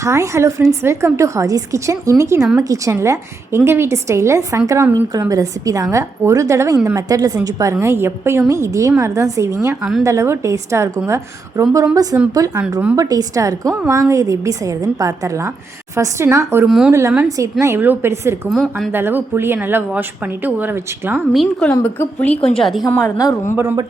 Hi hello friends welcome to Haji's kitchen இன்றைக்கி நம்ம கிச்சனில் எங்கள் வீட்டு ஸ்டைலில் சங்கரா மீன் குழம்பு ரெசிபி தாங்க. ஒரு தடவை இந்த மெத்தடில் செஞ்சு பாருங்கள் எப்பயுமே இதே மாதிரி தான் செய்வீங்க. அந்த அளவு டேஸ்ட்டாக இருக்குங்க. ரொம்ப ரொம்ப சிம்பிள் அண்ட் ரொம்ப டேஸ்ட்டாக இருக்கும். வாங்க இது எப்படி செய்கிறதுன்னு பார்த்துடலாம் ஃபஸ்ட்டு நான் ஒரு மூணு லெமன் சேர்த்துனா எவ்வளோ பெருசு இருக்குமோ அந்த அளவு புளியை நல்லா வாஷ் பண்ணிவிட்டு ஊற வச்சுக்கலாம். மீன் குழம்புக்கு புளி கொஞ்சம் அதிகமாக இருந்தால் ரொம்ப ரொம்ப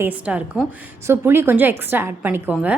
டேஸ்ட்டாக இருக்கும். ஸோ புளி கொஞ்சம் எக்ஸ்ட்ரா ஆட் பண்ணிக்கோங்க.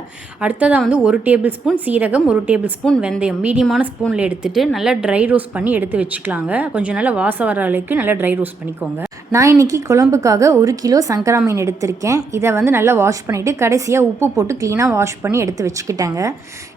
அடுத்ததாக வந்து ஒரு டேபிள் ஸ்பூன் சீரகம் ஒரு டேபிள் ஸ்பூன் வெந்தயம் மீடியமான ஸ்பூனில் எடுத்துட்டு நல்லா ட்ரை ரோஸ்ட் பண்ணி எடுத்து வச்சுக்கலாங்க. கொஞ்சம் நல்லா வாசம் வர அளவுக்கு நல்லா ட்ரை ரோஸ்ட் பண்ணிக்கோங்க. நான் இன்றைக்கி குழம்புக்காக ஒரு கிலோ சங்கரா மீன் எடுத்திருக்கேன். இதை வந்து நல்லா வாஷ் பண்ணிவிட்டு கடைசியாக உப்பு போட்டு க்ளீனாக வாஷ் பண்ணி எடுத்து வச்சுக்கிட்டாங்க.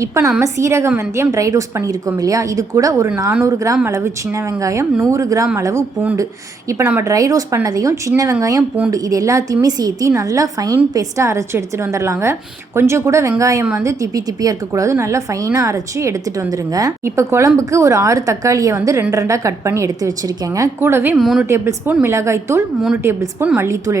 இப்போ நம்ம சீரகம் வெந்தயம் ட்ரை ரோஸ்ட் பண்ணியிருக்கோம் இல்லையா? இது கூட ஒரு நானூறு கிராம் அளவு சின்ன வெங்காயம் நூறு கிராம் அளவு பூண்டு. இப்போ நம்ம ட்ரை ரோஸ்ட் பண்ணதையும் சின்ன வெங்காயம் பூண்டு இது எல்லாத்தையுமே சேர்த்து நல்லா ஃபைன் பேஸ்ட்டாக அரைச்சி எடுத்துகிட்டு வந்துடலாங்க கொஞ்சம் கூட வெங்காயம் வந்து திப்பி திப்பியாக இருக்கக்கூடாது. நல்லா ஃபைனாக அரைச்சி எடுத்துகிட்டு வந்துடுங்க இப்போ குழம்புக்கு ஒரு ஆறு தக்காளியை வந்து ரெண்டு ரெண்டாக கட் பண்ணி எடுத்து வச்சுருக்கேங்க. கூடவே மூணு டேபிள் ஸ்பூன் மிளகாய்த்தூள் மூணு டேபிள் ஸ்பூன் மல்லித்தூள்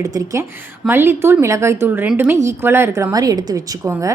எடுத்திருக்கேன். மல்லித்தூள் மிளகாய்த்தூள் ரெண்டுமே ஈக்குவலாக இருக்கிற மாதிரி எடுத்து வச்சுக்கோங்க.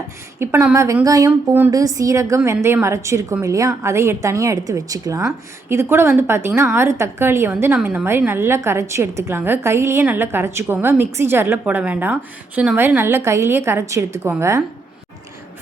இப்போ நம்ம வெங்காயம் பூண்டு சீரகம் வெந்தயம் அரைச்சிருக்கோம் இல்லையா? அதை தனியாக எடுத்து வச்சுக்கலாம். இது கூட வந்து பார்த்திங்கன்னா ஆறு தக்காளியை வந்து நம்ம இந்த மாதிரி நல்லா கரைச்சி எடுத்துக்கலாங்க. கையிலேயே நல்லா கரைச்சிக்கோங்க. மிக்ஸி ஜாரில் போட வேண்டாம். ஸோ இந்த மாதிரி நல்லா கையிலேயே கரைச்சி எடுத்துக்கோங்க.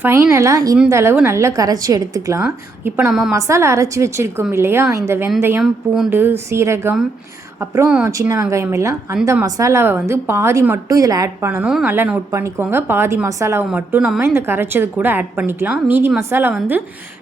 ஃபைனலாக இந்த அளவு நல்லா கரைச்சி எடுத்துக்கலாம். இப்போ நம்ம மசாலா அரைச்சி வச்சுருக்கோம் இல்லையா? இந்த வெந்தயம் பூண்டு சீரகம் அப்புறம் சின்ன வெங்காயம் எல்லாம். அந்த மசாலாவை வந்து பாதி மட்டும் இதில் ஆட் பண்ணணும். நல்லா நோட் பண்ணிக்கோங்க. பாதி மசாலாவை மட்டும் நம்ம இந்த கரைச்சது கூட ஆட் பண்ணிக்கலாம். மீதி மசாலா வந்து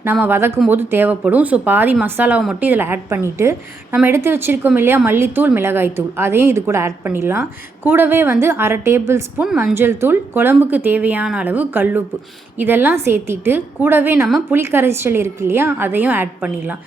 நம்ம வதக்கும் போது தேவைப்படும். ஸோ பாதி மசாலாவை மட்டும் இதில் ஆட் பண்ணிவிட்டு நம்ம எடுத்து வச்சுருக்கோம் இல்லையா மல்லித்தூள் மிளகாய்த்தூள் அதையும் இது கூட ஆட் பண்ணிடலாம். கூடவே வந்து அரை டேபிள் ஸ்பூன் மஞ்சள் தூள் குழம்புக்கு தேவையான அளவு கல்லுப்பு. இதெல்லாம் சேர்த்திட்டு கூடவே நம்ம புளிக்கரைச்சல் இருக்கு இல்லையா அதையும் ஆட் பண்ணிடலாம்.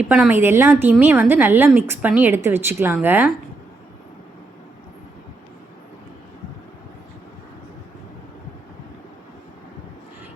இப்போ நம்ம இது எல்லாத்தையுமே வந்து நல்லா மிக்ஸ் பண்ணி எடுத்து வச்சுக்கலாங்க.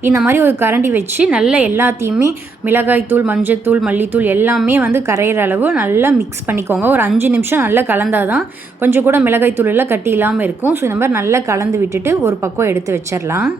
இந்த மாதிரி ஒரு கரண்டி வச்சு நல்லா எல்லாத்தையுமே மிளகாய்த்தூள் மஞ்சத்தூள் மல்லித்தூள் எல்லாமே வந்து கரையிற அளவு நல்லா மிக்ஸ் பண்ணிக்கோங்க. ஒரு அஞ்சு நிமிஷம் நல்லா கலந்தால் தான் கொஞ்சம் கூட மிளகாய்த்தூள் எல்லாம் கட்டி இல்லாமல் இருக்கும். ஸோ இந்த மாதிரி நல்லா கலந்து விட்டுட்டு ஒரு பக்கம் எடுத்து வச்சிடலாம்.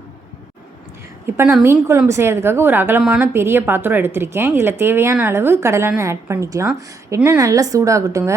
இப்போ நான் மீன் குழம்பு செய்கிறதுக்காக ஒரு அகலமான பெரிய பாத்திரம் எடுத்திருக்கேன். இதில் தேவையான அளவு கடலெண்ணெய் ஆட் பண்ணிக்கலாம். எண்ணெய் நல்லா சூடாகட்டுங்க.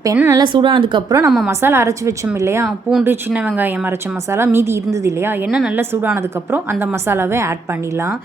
இப்போ நல்லா சூடானதுக்கப்புறம் நம்ம மசாலா அரைச்சி வச்சோம் இல்லையா? பூண்டு சின்ன வெங்காயம் அரைச்ச மசாலா மீதி இருந்தது இல்லையா? எண்ணெய் நல்லா சூடானதுக்கப்புறம் அந்த மசாலாவை ஆட் பண்ணிடலாம்.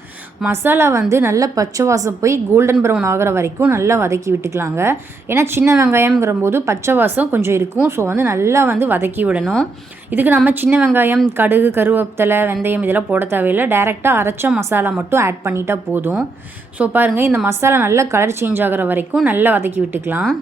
மசாலா வந்து நல்லா பச்சை வாசம் போய் கோல்டன் ப்ரௌன் ஆகிற வரைக்கும் நல்லா வதக்கி விட்டுக்கலாங்க. ஏன்னா சின்ன வெங்காயம்ங்கிற போது பச்சை வாசம் கொஞ்சம் இருக்கும். ஸோ வந்து நல்லா வந்து வதக்கி விடணும். இதுக்கு நம்ம சின்ன வெங்காயம் கடுகு கருவேப்பிலை வெந்தயம் இதெல்லாம் போட தேவையில்லை. டேரெக்டாக அரைச்ச மசாலா மட்டும் ஆட் பண்ணிட்டா போதும். ஸோ பாருங்கள் இந்த மசாலா நல்லா கலர் சேஞ்ச் ஆகிற வரைக்கும் நல்லா வதக்கி விட்டுக்கலாம்.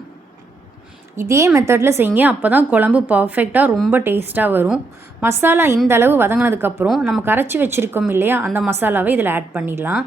இதே மெத்தடில் செய்யுங்க. அப்போ தான் குழம்பு பர்ஃபெக்டாக ரொம்ப டேஸ்ட்டாக வரும். மசாலா இந்த அளவு வதங்கினதுக்கப்புறம் நம்ம கரைச்சி வச்சுருக்கோம் இல்லையா அந்த மசாலாவை இதில் ஆட் பண்ணிடலாம்.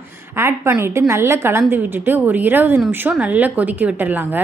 ஆட் பண்ணிவிட்டு நல்லா கலந்து விட்டுட்டு ஒரு இருபது நிமிஷம் நல்லா கொதிக்க விட்டுடலாங்க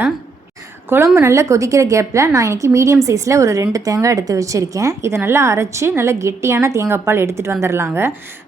குழம்பு நல்லா கொதிக்கிற கேப்பில் நான் இன்றைக்கி மீடியம் சைஸில் ஒரு ரெண்டு தேங்காய் எடுத்து வச்சுருக்கேன். இதை நல்லா அரைச்சி நல்லா கெட்டியான தேங்காய் பால் எடுத்துகிட்டு வந்துடலாங்க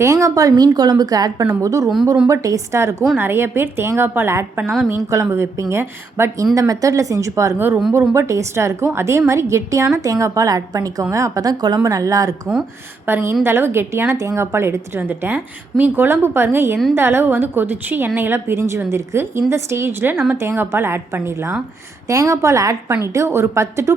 தேங்காய் பால் மீன் குழம்புக்கு ஆட் பண்ணும்போது ரொம்ப ரொம்ப டேஸ்ட்டாக இருக்கும். நிறைய பேர் தேங்காய் பால் ஆட் பண்ணாமல் மீன் குழம்பு வைப்பீங்க. பட் இந்த மெத்தடில் செஞ்சு பாருங்கள் ரொம்ப ரொம்ப டேஸ்ட்டாக இருக்கும். அதே மாதிரி கெட்டியான தேங்காய் பால் ஆட் பண்ணிக்கோங்க. அப்போ தான் குழம்பு நல்லாயிருக்கும் பாருங்கள் இந்த அளவு கெட்டியான தேங்காய் பால் எடுத்துகிட்டு வந்துட்டேன். மீன் குழம்பு பாருங்கள் எந்த அளவு வந்து கொதித்து எண்ணெயெல்லாம் பிரிஞ்சு வந்திருக்கு. இந்த ஸ்டேஜில் நம்ம தேங்காய் பால் ஆட் பண்ணிடலாம் தேங்காய் தேங்காய் பால் ஆட் பண்ணிவிட்டு ஒரு பத்து டு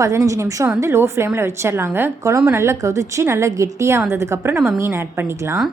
பதினஞ்சு நிமிஷம் வந்து லோ ஃப்ளேமில் வச்சிடலாங்க குழம்பு நல்லா கொதிச்சு நல்லா கெட்டியாக வந்ததுக்கப்புறம் நம்ம மீன் ஆட் பண்ணிக்கலாம்.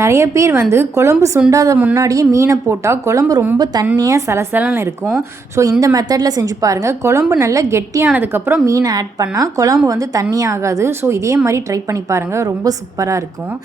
நிறைய பேர் வந்து குழம்பு சுண்டாத முன்னாடியே மீனை போட்டால் குழம்பு ரொம்ப தண்ணியாக சலசலன்னு இருக்கும். ஸோ இந்த மெத்தடில் செஞ்சு பாருங்கள் குழம்பு நல்லா கெட்டியானதுக்கப்புறம் மீனை ஆட் பண்ணால் குழம்பு வந்து தண்ணி ஆகாது ஸோ இதே மாதிரி ட்ரை பண்ணி பாருங்கள் ரொம்ப சூப்பராக இருக்கும்.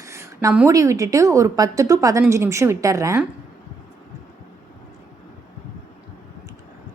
நான் மூடி விட்டுட்டு ஒரு பத்து டு பதினஞ்சு நிமிஷம் விட்டுறேன்.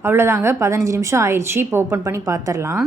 அவ்வளோதாங்க பதினஞ்சு நிமிஷம் ஆயிடுச்சு. இப்போ ஓப்பன் பண்ணி பார்த்துடலாம்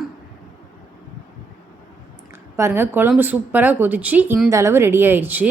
பாருங்கள் குழம்பு சூப்பராக கொதிச்சு இந்த அளவு ரெடி ஆயிடுச்சு.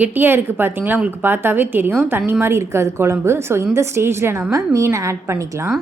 கெட்டியாக இருக்குது பார்த்தீங்களா உங்களுக்கு பார்த்தாவே தெரியும். தண்ணி மாதிரி இருக்காது குழம்பு. ஸோ இந்த ஸ்டேஜில் நம்ம மீனை ஆட் பண்ணிக்கலாம்.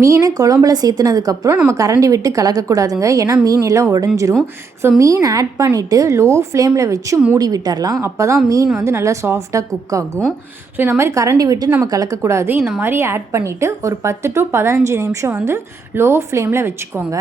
மீனை குழம்புல சேர்த்துனதுக்கப்புறம் நம்ம கரண்டி விட்டு கலக்கக்கூடாதுங்க. ஏன்னா மீன் எல்லாம் உடஞ்சிரும். ஸோ மீன் ஆட் பண்ணிவிட்டு லோ ஃப்ளேமில் வச்சு மூடி விட்டுறலாம். அப்போ தான் மீன் வந்து நல்லா சாஃப்டாக குக் ஆகும். ஸோ இந்த மாதிரி கரண்டி விட்டு நம்ம கலக்கக்கூடாது. இந்த மாதிரி ஆட் பண்ணிவிட்டு ஒரு பத்து டு பதினஞ்சு நிமிஷம் வந்து லோ ஃப்ளேமில் வச்சுக்கோங்க.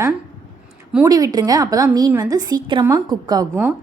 மூடி விட்டுருங்க. அப்போ தான் மீன் வந்து சீக்கிரமாக குக் ஆகும்.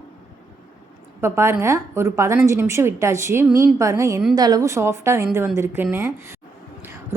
இப்போ பாருங்கள் ஒரு பதினஞ்சு நிமிஷம் விட்டாச்சு. மீன் பாருங்கள் எந்த அளவு சாஃப்டாக வெந்து வந்திருக்குன்னு.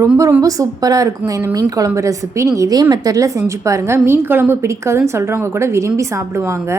ரொம்ப ரொம்ப சூப்பராக இருக்குங்க இந்த மீன் குழம்பு ரெசிபி நீங்கள் இதே மெத்தடில் செஞ்சு பாருங்கள் மீன் குழம்பு பிடிக்காதுன்னு சொல்கிறவங்க கூட விரும்பி சாப்பிடுவாங்க.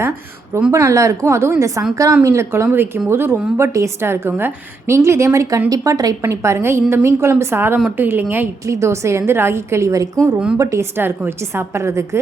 ரொம்ப நல்லாயிருக்கும் அதுவும் இந்த சங்கரா மீனில் குழம்பு வைக்கும்போது ரொம்ப டேஸ்ட்டாக இருக்குங்க. நீங்களும் இதே மாதிரி கண்டிப்பாக ட்ரை பண்ணி பாருங்கள் இந்த மீன் குழம்பு சாதம் மட்டும் இல்லைங்க. இட்லி தோசையிலேருந்து ராகி களி வரைக்கும் ரொம்ப டேஸ்ட்டாக இருக்கும் வச்சு சாப்பிட்றதுக்கு.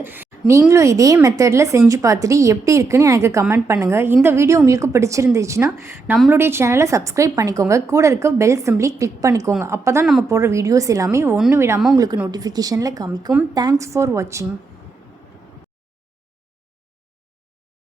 நீங்களும் இதே மெத்தடில் செஞ்சு பார்த்துட்டு எப்படி இருக்குன்னு எனக்கு கமெண்ட் பண்ணுங்கள் இந்த வீடியோ உங்களுக்கு பிடிச்சிருந்துச்சுன்னா நம்மளுடைய சேனலை சப்ஸ்கிரைப் பண்ணிக்கோங்க. கூட இருக்க பெல் சிம்பிளி கிளிக் பண்ணிக்கோங்க. அப்போ தான் நம்ம போடுற வீடியோஸ் எல்லாமே ஒன்று விடாமல் உங்களுக்கு நோட்டிஃபிகேஷனில் காமிக்கும். தேங்க்ஸ் ஃபார் வாட்சிங்